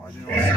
Pode.